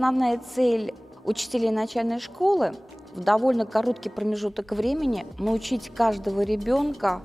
основная цель учителей начальной школы в довольно короткий промежуток времени научить каждого ребенка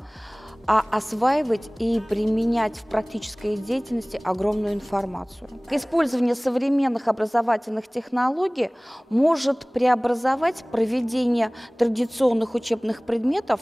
а осваивать и применять в практической деятельности огромную информацию. Использование современных образовательных технологий может преобразовать проведение традиционных учебных предметов,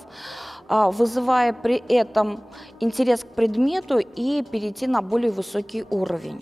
а, вызывая при этом интерес к предмету и перейти на более высокий уровень.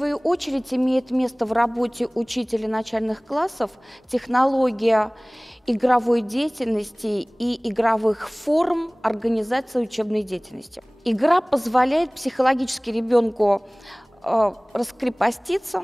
Первую очередь имеет место в работе учителя начальных классов технология игровой деятельности и игровых форм организации учебной деятельности. Игра позволяет психологически ребенку э, раскрепоститься,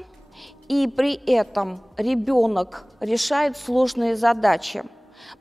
и при этом ребенок решает сложные задачи,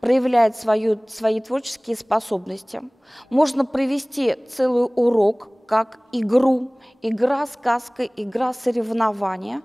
проявляет свою, свои творческие способности. Можно провести целый урок как игру, игра, сказка, игра, соревнования.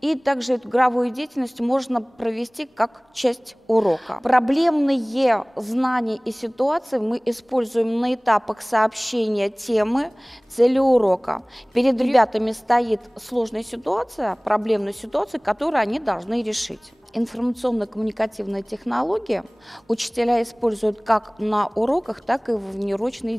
И также эту игровую деятельность можно провести как часть урока. Проблемные знания и ситуации мы используем на этапах сообщения темы, цели урока. Перед ребятами стоит сложная ситуация, проблемная ситуация, которую они должны решить информационно-коммуникативные технологии учителя используют как на уроках, так и в внеурочной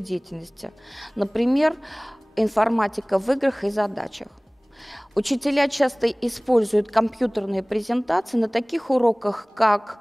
деятельности. Например, информатика в играх и задачах. Учителя часто используют компьютерные презентации на таких уроках, как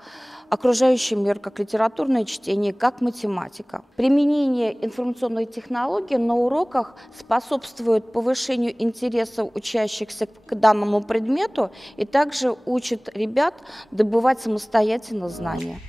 окружающий мир, как литературное чтение, как математика. Применение информационной технологии на уроках способствует повышению интереса учащихся к данному предмету и также учит ребят добывать самостоятельно знания.